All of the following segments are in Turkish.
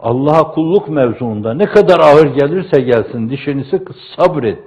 Allah'a kulluk mevzuunda ne kadar ağır gelirse gelsin dişini sık sabret.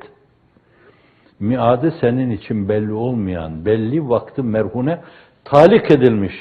Miadı senin için belli olmayan, belli vakti merhune talik edilmiş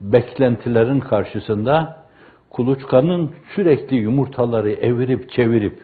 beklentilerin karşısında kuluçkanın sürekli yumurtaları evirip çevirip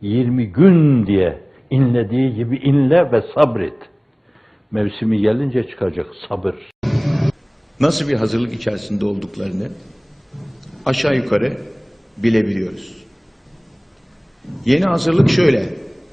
20 gün diye inlediği gibi inle ve sabret. Mevsimi gelince çıkacak sabır. nasıl bir hazırlık içerisinde olduklarını aşağı yukarı bilebiliyoruz. Yeni hazırlık şöyle,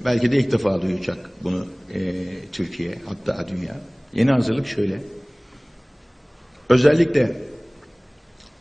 belki de ilk defa duyacak bunu eee, Türkiye, hatta dünya. Yeni hazırlık şöyle, özellikle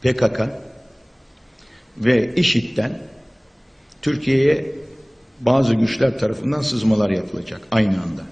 PKK ve IŞİD'den Türkiye'ye bazı güçler tarafından sızmalar yapılacak aynı anda.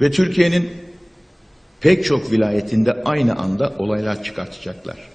Ve Türkiye'nin pek çok vilayetinde aynı anda olaylar çıkartacaklar.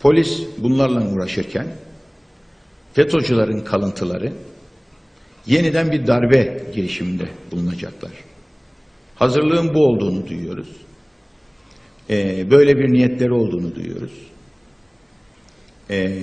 Polis bunlarla uğraşırken FETÖ'cülerin kalıntıları yeniden bir darbe girişiminde bulunacaklar. Hazırlığın bu olduğunu duyuyoruz. Ee, böyle bir niyetleri olduğunu duyuyoruz. Ee,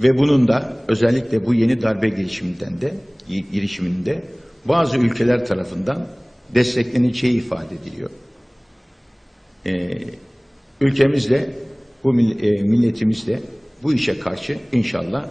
ve bunun da özellikle bu yeni darbe girişiminden de girişiminde bazı ülkeler tarafından destekleneceği ifade ediliyor. Ee, ülkemiz de bu e, milletimiz de bu işe karşı inşallah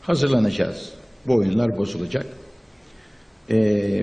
hazırlanacağız. Bu oyunlar bozulacak. Ee,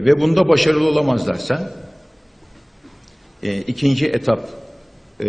ve bunda başarılı olamazlarsa e, ikinci etap e,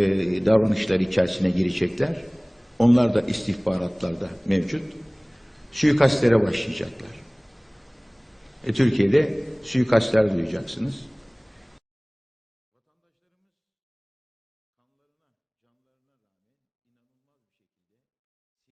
davranışları içerisine girecekler. Onlar da istihbaratlarda mevcut. Suikastlere başlayacaklar. E, Türkiye'de suikastler duyacaksınız.